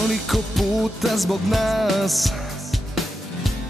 Koliko puta zbog nas.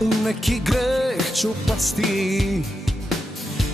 U neki greh ću pasti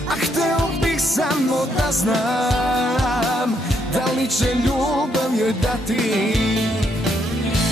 A hteo bih samo da znam Da li će ljubav joj dati.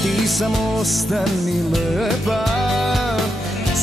Ti samo ostani lepa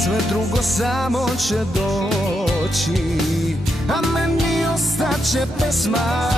Sve drugo samo će doći A meni ostaće pesma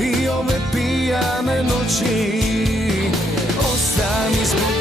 I ove pijane noći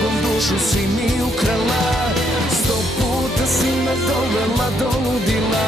Bogom dušu si mi ukrala Sto puta si me dovela do ludila.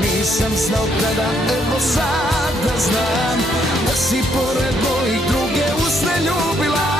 Nisam znao tada, evo sada znam Da si pored mojih druge usne ljubila.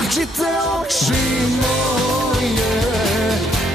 Očite oči moje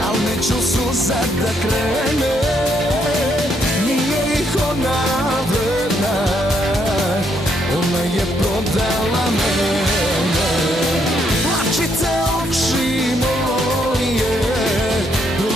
Al neću suza da krene. Nije ih ona vredna Ona je prodala mene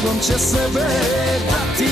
Drugom će sebe dati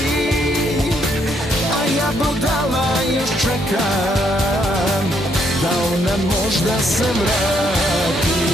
A ja budala još čekam Da ona možda se vrati.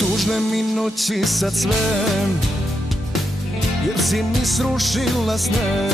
Tužne mi noći sad sve Jer si mi srušila sne.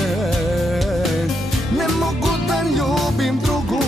Ne mogu da ljubim drugu.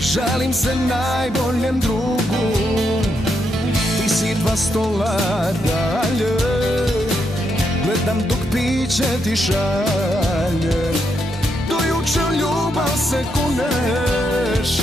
Žalim se najboljem drugu. Ti si dva stola dalje. Gledam dok piće ti šalje. Do juče ljubav se kuneš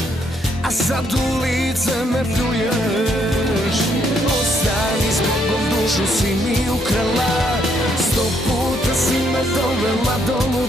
A sad u lice me pljuješ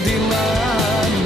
ludila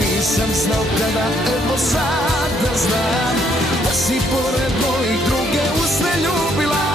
Nisam znao kada, evo sada znam Da si pored mojih druge usne ljubila.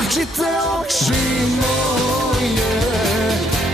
Očite oči moje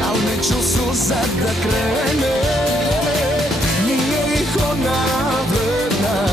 Al neću suza da krene. Nije ih ona vredna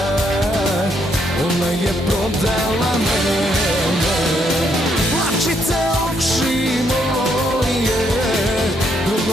Ona je prodala mene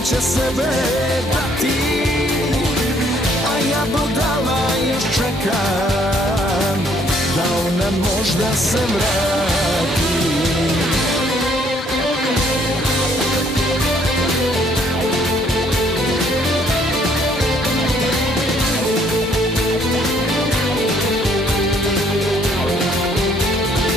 Drugom će sebe dati A ja budala još čekam Da ona možda se vrati.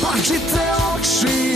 Plačite oči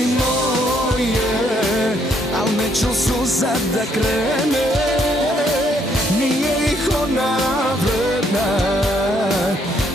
suza da krene Nije ih ona vredna.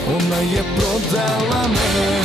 Ona je prodala mene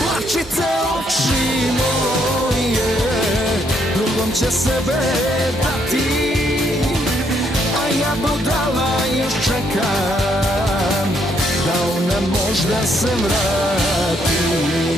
Plačite oči moje Drugom će sebe dati A ja budala još čekam Da ona možda se vrati